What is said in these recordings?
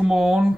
Godmorgen.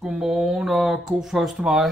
Godmorgen og god 1. maj.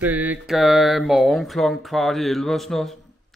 Det er ikke uh, morgen kl. kvart i 11 og sådan noget.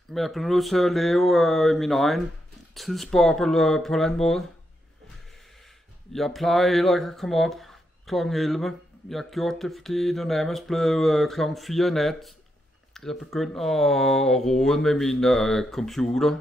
Men jeg bliver nødt til at leve uh, min egen tidsboble uh, på en anden måde. Jeg plejer heller ikke at komme op kl. 11. Jeg har gjort det, fordi det nærmest blev uh, kl. 4 i nat. Jeg begyndte at, at rode med min uh, computer.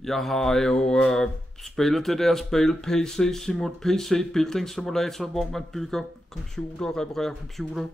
Jeg har jo øh, spillet det der spil PC, Simul PC Building Simulator, hvor man bygger computer og reparerer computer.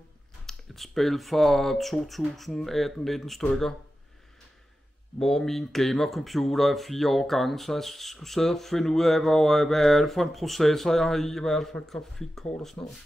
Et spil fra 2018-19 stykker, hvor min gamercomputer er fire år gammel, så jeg skulle sidde og finde ud af, hvor, øh, hvad er det for en processor, jeg har i, hvad er det for et grafikkort og sådan noget.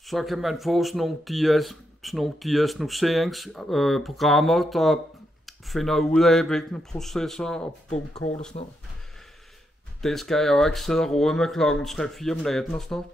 Så kan man få sådan nogle dias, sådan nogle diagnoseringsprogrammer, øh, der finder ud af, hvilken processor og bundkort og sådan noget. Det skal jeg jo ikke sidde og rode med klokken 3-4 om natten og sådan noget.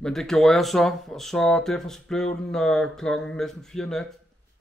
Men det gjorde jeg så, og så derfor så blev den øh, klokken næsten 4 nat.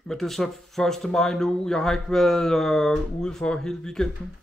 Men det er så 1. maj nu. Jeg har ikke været øh, ude for hele weekenden.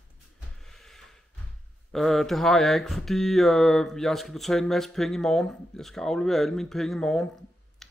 Øh, det har jeg ikke, fordi øh, jeg skal betale en masse penge i morgen. Jeg skal aflevere alle mine penge i morgen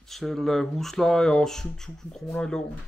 til øh, husleje og 7.000 kroner i lån.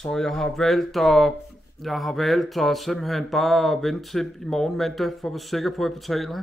Så jeg har valgt at jeg har valgt at simpelthen bare vente til i morgen mandag, for at være sikker på, at jeg betaler.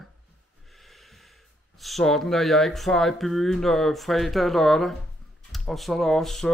Sådan at jeg ikke far i byen øh, fredag og lørdag. Og så er der også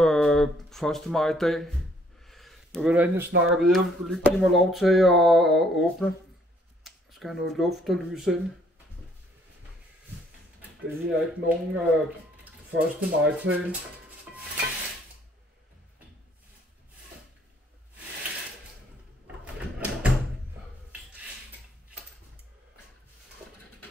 øh, 1. maj i dag. Nu vil jeg snakke videre. Du lige give mig lov til at, at åbne. Jeg skal have noget luft og lys ind. Det her er ikke nogen øh, 1. maj til.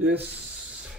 Yes.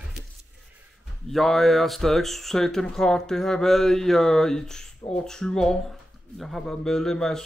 Jeg er stadig socialdemokrat. Det har jeg været i, øh, i over 20 år. Jeg har været medlem af,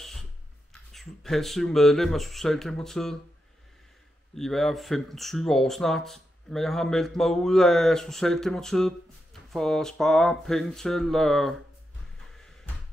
passiv medlem af Socialdemokratiet i hver 15-20 år snart. Men jeg har meldt mig ud af Socialdemokratiet for at spare penge til, øh,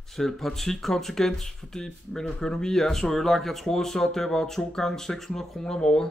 til partikontingent, fordi min økonomi er så ødelagt. Jeg troede så, at det var to gange 600 kroner om året.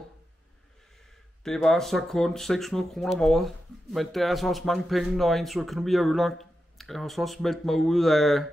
Det var så kun 600 kroner om året, men det er altså også mange penge, når ens økonomi er ødelagt. Jeg har så også meldt mig ud af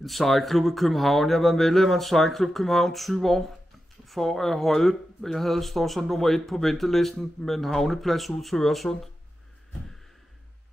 en sejlklub i København. Jeg har været medlem af en sejlklub i København 20 år for at holde. Jeg havde stået som nummer et på ventelisten med en havneplads ud til Øresund.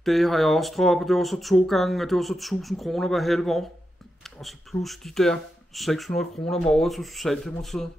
Det har jeg også droppet. Det var så to gange, det var så 1000 kroner hver halve år. Og så plus de der 600 kroner om året til Socialdemokratiet.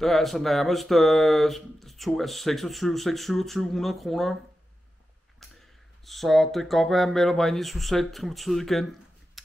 Det er altså nærmest øh, to, altså 26, 2600 kroner. Så det kan godt være, at jeg melder mig ind i Socialdemokratiet igen,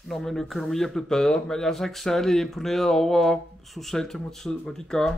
når min økonomi er blevet bedre. Men jeg er altså ikke særlig imponeret over Socialdemokratiet, hvad de gør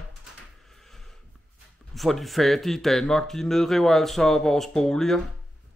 for de fattige i Danmark. De nedriver altså vores boliger.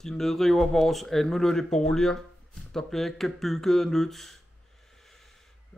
De nedriver vores almindelige boliger. Der bliver ikke bygget nyt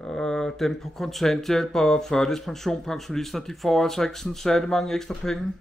Øh, dem på kontanthjælp og førtidspension, pensionister, de får altså ikke sådan særlig mange ekstra penge.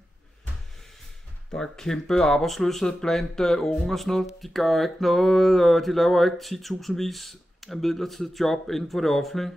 Der er kæmpe arbejdsløshed blandt øh, unge og sådan noget. De gør ikke noget, øh, de laver ikke 10.000 vis af midlertidige job inden for det offentlige.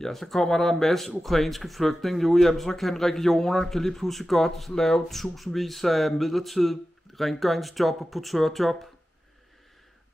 Ja, så kommer der en masse ukrainske flygtninge nu, jamen så kan regionerne kan lige pludselig godt lave tusindvis af midlertidige rengøringsjob og portørjob.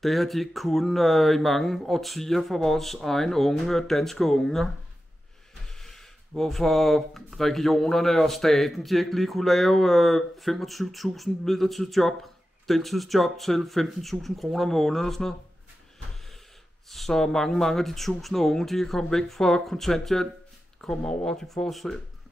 Det har de ikke kunnet øh, i mange årtier for vores egen unge, danske unge. Hvorfor regionerne og staten, de ikke lige kunne lave øh, 25.000 midlertidigt job, deltidsjob til 15.000 kroner om måneden og sådan noget. Så mange, mange af de tusinder unge, de kan komme væk fra kontanthjælp, komme over, og de får,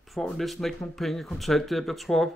får næsten ikke nogen penge i kontanthjælp. Jeg tror,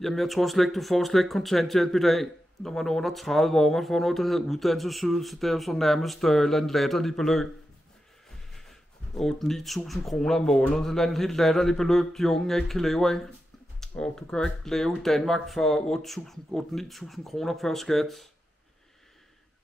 jamen jeg tror slet ikke, du får slet ikke kontanthjælp i dag når man er under 30 år, man får noget, der hedder uddannelsesydelse. Det er jo så nærmest øh, en latterlig beløb. 8-9.000 kroner om måneden. Det er et helt latterligt beløb, de unge ikke kan leve af. Og du kan ikke leve i Danmark for 8-9.000 kroner før skat.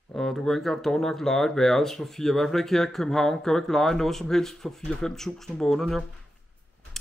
Og du kan ikke engang dog nok lege et værelse for 4. I hvert fald ikke her i København. Kan du ikke lege noget som helst for 4-5.000 om måneden, jo.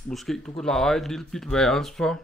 Måske du kan lege et lille bit værelse for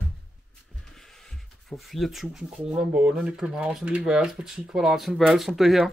for 4.000 kroner om måneden i København, sådan en lille værelse på 10 kvadrat, sådan en værelse som det her.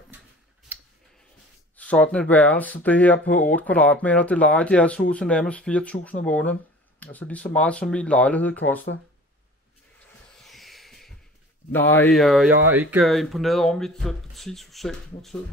sådan et værelse, det her på 8 kvadratmeter, det leger de altså ud til nærmest 4.000 om måneden. Altså lige så meget som min lejlighed koster. Nej, øh, jeg er ikke øh, imponeret over mit øh, parti Socialdemokratiet.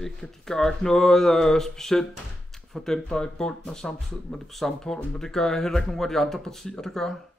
Ikke, de gør ikke noget øh, specielt for dem, der er i bunden og samtidig med det på samme punkt, men det gør heller ikke nogen af de andre partier, der gør.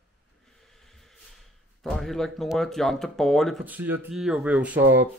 Der er heller ikke nogen af de andre borgerlige partier, de jo vil jo så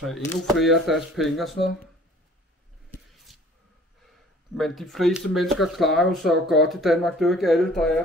tage endnu flere af deres penge og sådan noget. Men de fleste mennesker klarer jo så godt i Danmark. Det er jo ikke alle, der er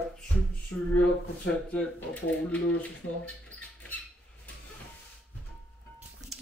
syge og kontanthjælp og boligløse og sådan noget.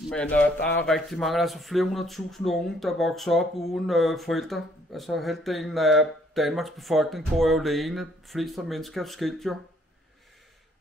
Men øh, der er rigtig mange, altså flere hundrede tusind unge, der vokser op uden øh, forældre. Altså halvdelen af Danmarks befolkning bor jo alene. De fleste mennesker er skilt jo.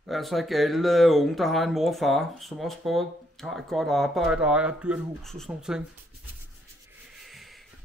Der er altså ikke alle unge, der har en mor og far, som også både har et godt arbejde og ejer et dyrt hus og sådan nogle ting.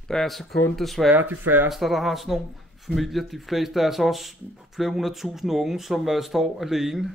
Der er altså kun desværre de færreste, der har sådan nogle familier. De fleste er altså også flere hundrede tusind unge, som uh, står alene.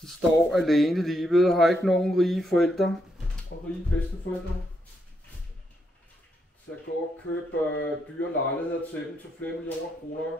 De står alene i livet og har ikke nogen rige forældre og rige bedsteforældre. Så jeg går og køber uh, øh, dyre lejligheder til dem til flere millioner kroner.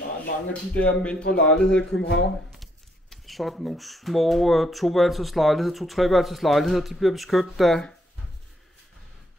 Nej, mange af de der mindre lejligheder i København, sådan nogle små øh, toværelseslejligheder, to-treværelseslejligheder, de bliver beskøbt af,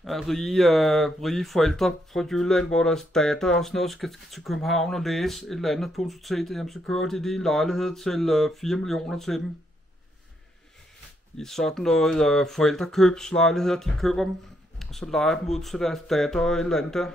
af rige, øh, rige forældre fra Jylland, hvor deres datter og sådan noget skal til København og læse et eller andet på universitetet, jamen så kører de lige en lejlighed til øh, 4 millioner til dem. I sådan noget øh, forældrekøbslejligheder, de køber dem, og så leger dem ud til deres datter og et eller andet der.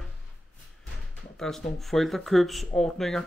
Der er sådan nogle forældrekøbsordninger.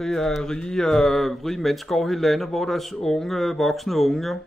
Det er rige, øh, rige mennesker over hele landet, hvor deres unge, øh, voksne unge,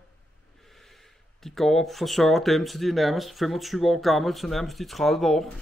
de går og forsørger dem til de er nærmest 25 år gamle, til nærmest de 30 år.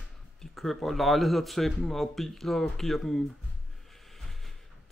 De køber lejligheder til dem og biler og giver dem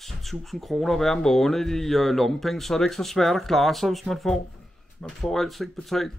10.000 kroner hver måned i øh, lommepenge, så er det ikke så svært at klare sig, hvis man får, man får alting betalt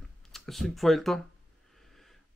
af sine forældre.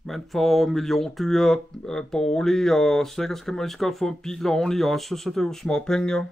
Man får milliondyre øh, bolig, og sikkert skal man lige så godt få en bil oveni også, så det er jo småpenge jo.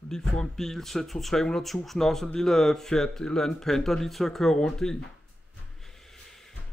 Lige få en bil til 200-300.000 også, en lille Fiat, et eller andet Panda lige til at køre rundt i.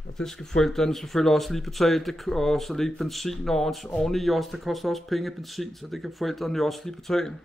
Og det skal forældrene selvfølgelig også lige betale, det, og så lige benzin og oveni også, det koster også penge benzin, så det kan forældrene jo også lige betale.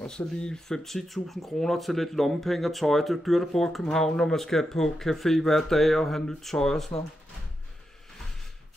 Og så lige 5-10.000 kroner til lidt lommepenge og tøj. Det er dyrt at bo i København, når man skal på café hver dag og have nyt tøj og sådan noget.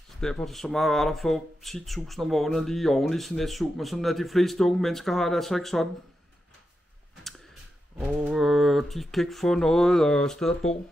Så derfor er det så meget rart at få 10.000 om måneden lige oven i sin SU. Men sådan er de fleste unge mennesker har det altså ikke sådan. Og øh, de kan ikke få noget øh, sted at bo.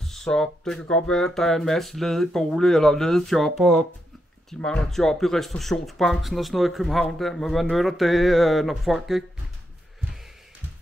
Så det kan godt være, at der er en masse ledige bolig eller ledige jobber de mangler job i restaurationsbranchen og sådan noget i København der, men hvad nytter det, øh, når folk ikke...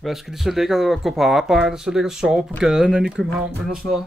Hvad skal de så ligge og gå på arbejde, så ligge og sove på gaden inde i København eller sådan noget?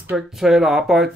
Du kan ikke tage et arbejde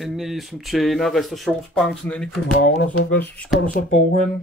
inde i, som tjener restaurationsbranchen inde i København, og så hvad skal du så bo henne?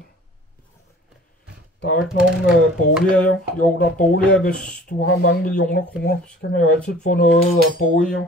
Der er jo ikke nogen øh, boliger jo. Jo, der er boliger, hvis du har mange millioner kroner, så kan man jo altid få noget at bo i jo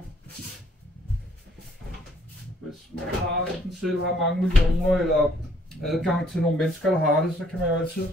hvis man har enten selv har mange millioner, eller adgang til nogle mennesker, der har det, så kan man jo altid,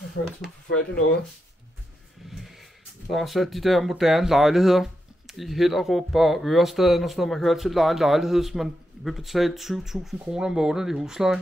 man kan altid få fat i noget. Der er så de der moderne lejligheder i Hellerup og Ørestaden og sådan noget. Man kan jo altid leje en lejlighed, hvis man vil betale 20.000 kroner om måneden i husleje.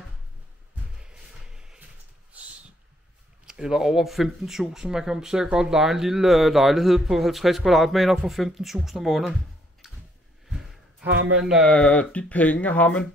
Eller over 15.000. Man kan sikkert godt lege en lille øh, lejlighed på 50 kvadratmeter for 15.000 om måneden. Har man øh, de penge, har man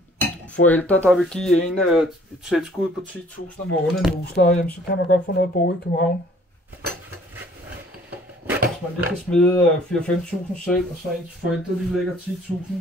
forældre, der vil give en øh, et tilskud på 10.000 om måneden husleje, jamen, så kan man godt få noget at bo i København. Hvis man lige kan smide øh, 4-5.000 selv, og så ens forældre lige lægger 10.000.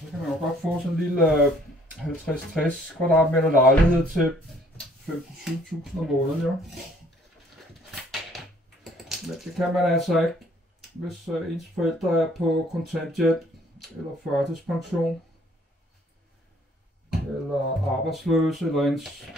Så kan man jo godt få sådan en lille øh, 50-60 kvadratmeter lejlighed til 5-7.000 om måneden, jo. Men det kan man altså ikke hvis øh, ens forældre er på kontanthjælp eller førtidspension eller arbejdsløse, eller ens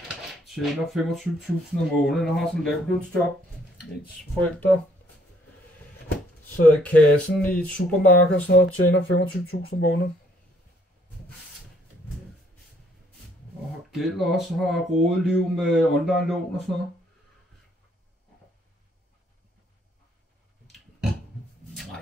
tjener 25.000 om måneden og har sådan en lavlønsjob. Ens forældre sidder i kassen i et supermarked og så tjener 25.000 om måneden. gæld også har rådeliv med online lån og sådan noget.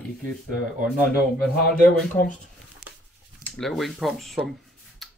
Ikke et øh, online lån, men har en lav indkomst. Lav indkomst som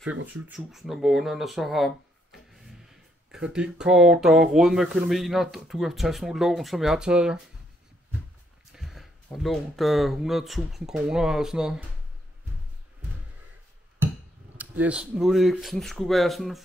25.000 om måneden, og så har kreditkort og råd med økonomien, og du kan tage sådan nogle lån, som jeg har taget, ja. Og lånt øh, 100.000 kroner og sådan noget. Yes, nu er det ikke sådan, skulle være sådan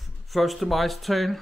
1. maj tale.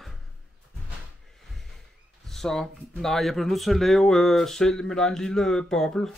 Så nej, jeg bliver nødt til at lave øh, selv min egen lille boble.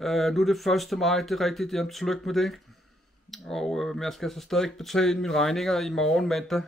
Øh, nu er det 1. maj, det er rigtigt, jamen tillykke med det. Og øh, jeg skal så stadig betale mine regninger i morgen mandag.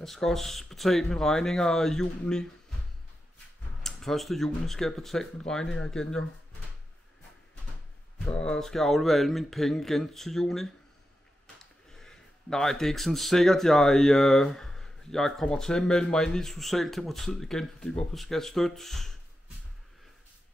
Jeg skal også betale mine regninger i juni. 1. juni skal jeg betale mine regninger igen, jo. Der skal jeg aflevere alle mine penge igen til juni. Nej, det er ikke sådan sikkert, jeg, øh, jeg kommer til at melde mig ind i Socialdemokratiet igen, fordi hvorfor skal jeg støtte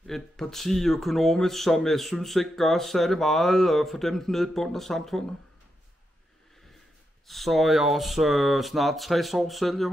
et parti økonomisk, som jeg synes ikke gør særlig meget for dem nede i bunden af samfundet. Så er jeg også øh, snart 60 år selv jo.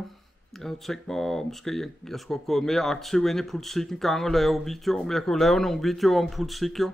Jeg havde tænkt mig, at måske jeg, jeg skulle have gået mere aktiv ind i politik en gang og lave videoer, men jeg kunne lave nogle videoer om politik jo.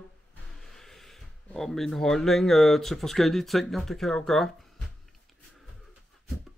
Og min holdning øh, til forskellige ting, jo, det kan jeg jo gøre.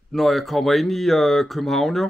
Når jeg kommer ind i øh, København jo,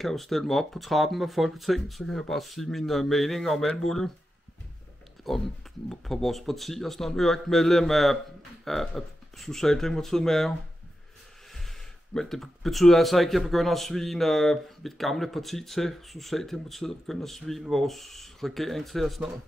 kan jo stille mig op på trappen af Folketinget, så kan jeg bare sige min øh, mening om alt muligt. Om, på vores parti og sådan noget. Nu er jeg ikke medlem af, af, af Socialdemokratiet med jo. Men det betyder altså ikke, at jeg begynder at svine øh, mit gamle parti til. Socialdemokratiet begynder at svine vores regering til og sådan noget.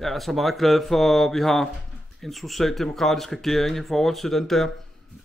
Jeg er så meget glad for, at vi har en socialdemokratisk regering i forhold til den der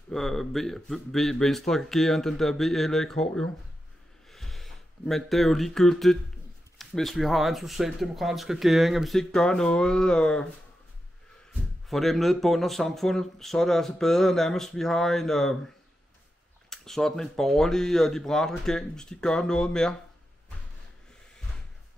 øh, v, v, venstre regering, den der VLAK jo. Men det er jo ligegyldigt, hvis vi har en socialdemokratisk regering, og hvis de ikke gør noget øh, for dem nede på under samfundet, så er det altså bedre nærmest, vi har en øh, sådan en borgerlig og liberal regering, hvis de gør noget mere.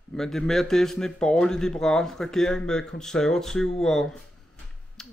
Men det er mere det er sådan en borgerlig liberal regering med konservative og,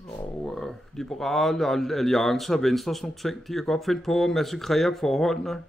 og øh, liberale alliancer og venstre og sådan nogle ting. De kan godt finde på at massakrere forholdene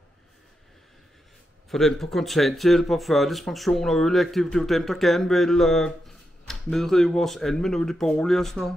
for dem på kontanthjælp og førtidspension og ødelægge. Det, er jo dem, der gerne vil øh, nedrive vores almindelige boliger og sådan noget.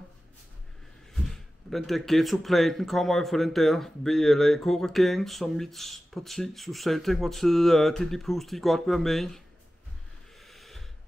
Den der ghettoplan, den kommer jo fra den der VLAK-regering, som mit parti, Socialdemokratiet, øh, det de pludselig godt vil være med i.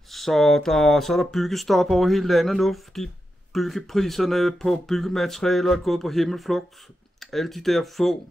Så, der, så er der byggestop over hele landet nu, fordi byggepriserne på byggematerialer er gået på himmelflugt. Alle de der få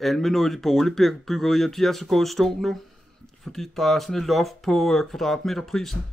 almennyttige boligbyggerier, de er så gået stå nu, fordi der er sådan et loft på øh, kvadratmeterprisen.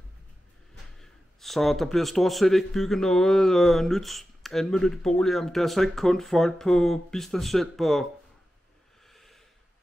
Så der bliver stort set ikke bygget noget øh, nyt almennyttige boliger, men det er så ikke kun folk på bistandshjælp og,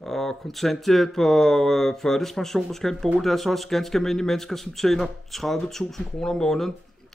og kontanthjælp og øh, førtidspension, der skal have en bolig. Der er så også ganske almindelige mennesker, som tjener 30.000 kroner om måneden.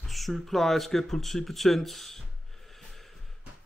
Sygeplejerske, politibetjent,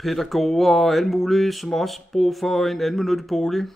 pædagoger og alle mulige, som også brug for en almindelig bolig.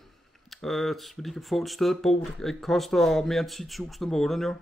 Øh, så de kan få et sted at bo, det ikke koster mere end 10.000 om måneden jo.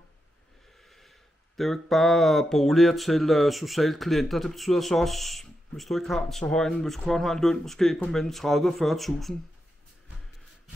Det er jo ikke bare boliger til øh, sociale klienter. Det betyder så også, hvis du ikke har så høj en, hvis du kun har en løn måske på mellem 30 og 40.000,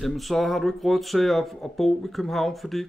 jamen så har du ikke råd til at, at bo i København, fordi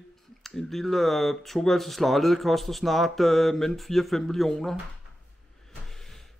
en lille øh, toværelses lejlighed koster snart øh, mellem 4-5 millioner.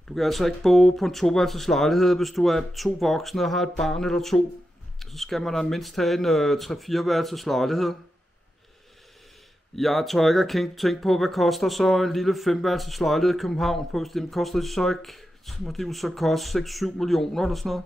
Du kan altså ikke bo på en toværelses lejlighed, hvis du er to voksne og har et barn eller to. Så skal man da mindst have en øh, 3-4 værelses lejlighed. Jeg tør ikke at tænke på, hvad koster så en lille femværelses lejlighed i København på. Det koster det så ikke, så må det jo så koste 6-7 millioner eller sådan noget.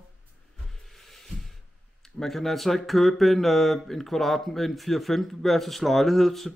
Man kan altså ikke købe en, øh, en kvadrat, en 4-5 værelses lejlighed til,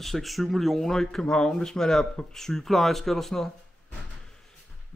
til 6-7 millioner i København, hvis man er på sygeplejerske eller sådan noget.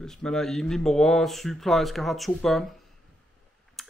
Hvis man er enlig mor og sygeplejerske har to børn.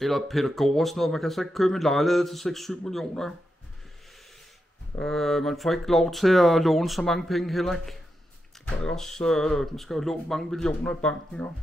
Eller pædagoger og sådan noget. Man kan så ikke købe en lejlighed til 6-7 millioner. Øh, man får ikke lov til at låne så mange penge heller ikke. Der er også, øh, man skal jo låne mange millioner i banken jo.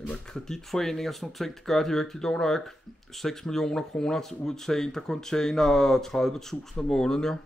Eller kreditforeninger og sådan nogle ting, det gør de jo ikke. De låner ikke 6 millioner kroner ud til en, der kun tjener 30.000 om måneden jo.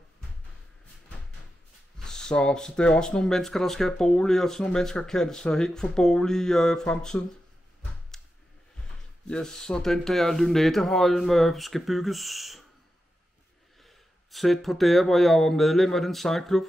Så, så det er også nogle mennesker, der skal have bolig, og sådan nogle mennesker kan så ikke få bolig i øh, fremtiden. Yes, så den der Lynetteholm øh, skal bygges tæt på der, hvor jeg var medlem af den sangklub.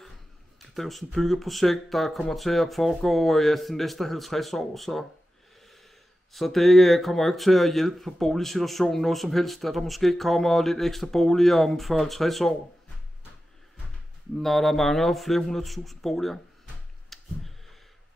Det er jo sådan et byggeprojekt, der kommer til at foregå øh, ja, de næste 50 år, så, så det øh, kommer ikke til at hjælpe på boligsituationen noget som helst, da der måske kommer lidt ekstra boliger om 40-50 år, når der mangler flere hundrede tusind boliger.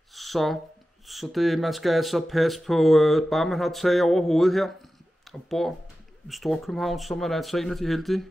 Så, så det, man skal altså passe på, øh, bare man har tag over hovedet her, og bor i Storkøbenhavn, så er man altså en af de heldige.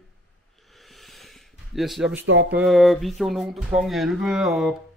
Yes, jeg vil stoppe øh, videoen nu kl. 11, og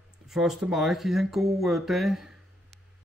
1. maj. Giv en god øh, dag.